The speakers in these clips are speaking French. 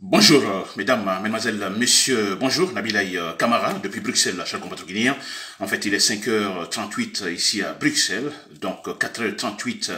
Bonjour, euh, mesdames, mesdemoiselles, messieurs, bonjour, Nabilaï euh, Kamara, depuis Bruxelles, cher compatriote guinéen. En fait, il est 5h38 ici à Bruxelles, donc 4h38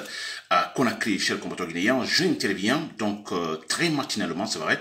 à Conakry, cher compatriote guinéen. J'interviens donc euh, très matinalement, c'est vrai,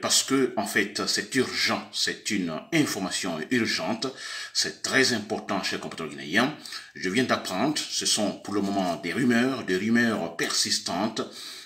parce que en fait, c'est urgent, c'est une information urgente, c'est très important, cher compatriote guinéen. Je viens d'apprendre, ce sont pour le moment des rumeurs, des rumeurs persistantes,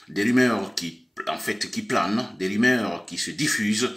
des rumeurs qui en fait, qui planent, des rumeurs qui se diffusent,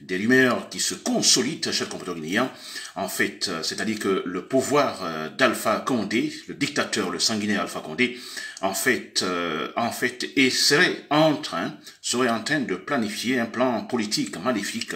des rumeurs qui se consolident, chers compatriotes guinéens. En fait, euh, c'est-à-dire que le pouvoir euh, d'Alpha Condé, le dictateur, le sanguinaire Alpha Condé, en fait, euh, en fait, serait en train, serait en train de planifier un plan politique maléfique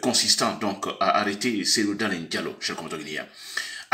consistant donc à arrêter Céludal Diallo, chers compatriotes guinéens.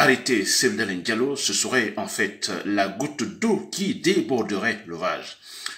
Arrêter Céludal Diallo, ce serait en fait la goutte d'eau qui déborderait.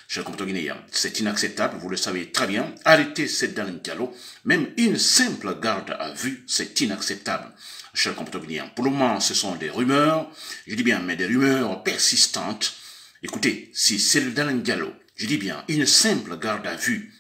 Cher compatriotes guinéen, c'est inacceptable, vous le savez très bien. Arrêtez cette dernière dialogue. Même une simple garde à vue, c'est inacceptable. Cher compatriotes guinéen, pour le moment, ce sont des rumeurs. Je dis bien, mais des rumeurs persistantes. Écoutez, si le dernier dialogue, je dis bien, une simple garde à vue,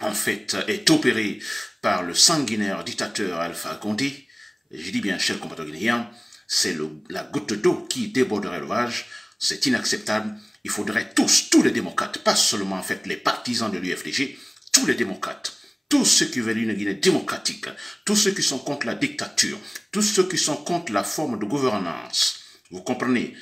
en fait, est opérée par le sanguinaire dictateur Alpha Condé, je dis bien, cher compatriotes guinéen, c'est la goutte d'eau qui déborderait le vage, c'est inacceptable. Il faudrait tous, tous les démocrates, pas seulement en fait les partisans de l'UFDG, tous les démocrates, tous ceux qui veulent une Guinée démocratique, tous ceux qui sont contre la dictature, tous ceux qui sont contre la forme de gouvernance, vous comprenez,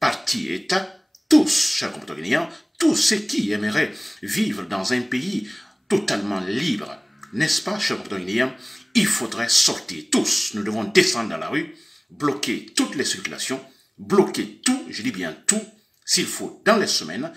parti, État, tous, chers compatriotes tous ceux qui aimeraient vivre dans un pays totalement libre, n'est-ce pas, chers compatriotes il faudrait sortir. Tous, nous devons descendre dans la rue, bloquer toutes les circulations, bloquer tout, je dis bien tout, s'il faut, dans les semaines,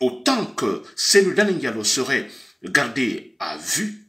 autant que Cellule Diallo serait gardé à vue,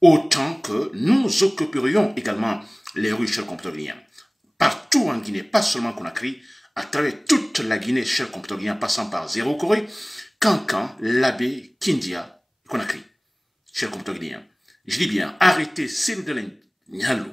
autant que nous occuperions également les rues chers compatriotes Partout en Guinée, pas seulement Conakry, à travers toute la Guinée, chers compatriotes passant par Zéro Corée, Cancan, Labé, Kindia, Conakry. Chers compatriotes je dis bien, arrêtez Cellule Nialo,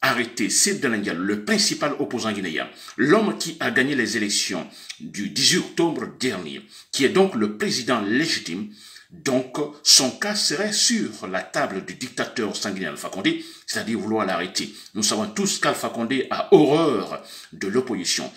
arrêter Sid le principal opposant guinéen, l'homme qui a gagné les élections du 18 octobre dernier, qui est donc le président légitime, donc son cas serait sur la table du dictateur sanguinaire Alpha Condé, c'est-à-dire vouloir l'arrêter. Nous savons tous qu'Alpha Condé a horreur de l'opposition.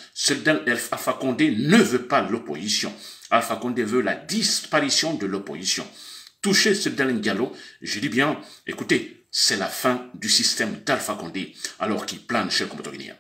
Alpha Condé ne veut pas l'opposition. Alpha Condé veut la disparition de l'opposition. Toucher ce Diallo, je dis bien, écoutez, c'est la fin du système d'Alpha Condé, alors qu'il plane chez le guinéen.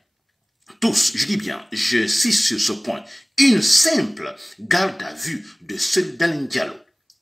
Tous, je dis bien, je suis sur ce point, une simple garde à vue de ce Diallo,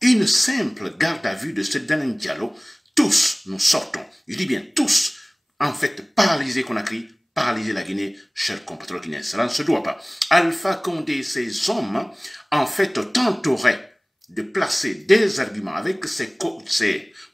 une simple garde à vue de ce Diallo, tous nous sortons, je dis bien tous, en fait, paralyser Conakry, paralyser la Guinée, chers compatriotes guinéens. Cela ne se doit pas. Alpha Condé et ses hommes, en fait, tenteraient de placer des arguments avec ses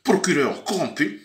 procureurs corrompus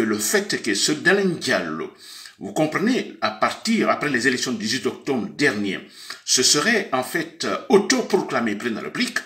le fait que ce Dalen Diallo, vous comprenez, à partir, après les élections du 18 octobre dernier, ce serait en fait autoproclamé président de la République,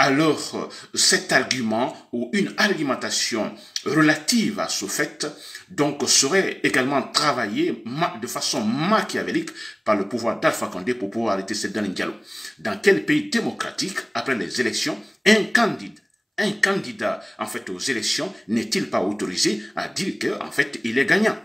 alors cet argument ou une argumentation relative à ce fait donc serait également travaillé de façon machiavélique par le pouvoir d'Alpha Condé pour pouvoir arrêter ce Diallo. Dans quel pays démocratique, après les élections, un candidat un candidat, en fait, aux élections, n'est-il pas autorisé à dire que, en fait, il est gagnant?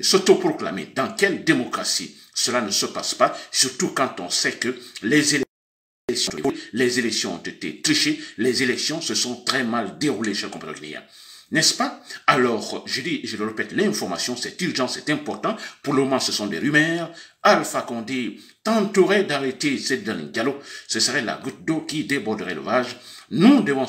S'autoproclamer. Dans quelle démocratie? Cela ne se passe pas, surtout quand on sait que les élections, les élections ont été trichées, les élections se sont très mal déroulées, chers compatriotes N'est-ce pas? Alors, je dis, je le répète, l'information, c'est urgent, c'est important. Pour le moment, ce sont des rumeurs. Alpha Condé tenterait d'arrêter cette dernière galop. Ce serait la goutte d'eau qui déborderait le vage. Nous devons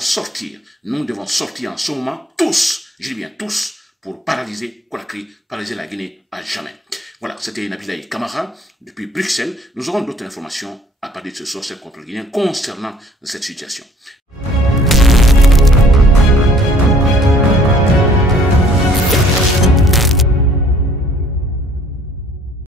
sortir. Nous devons sortir en ce moment, tous, je dis bien tous, pour paralyser Conakry, paralyser la Guinée à jamais. Voilà, c'était Nabilaï Kamara depuis Bruxelles. Nous aurons d'autres informations à partir de ce soir contre le Guinéen concernant cette situation.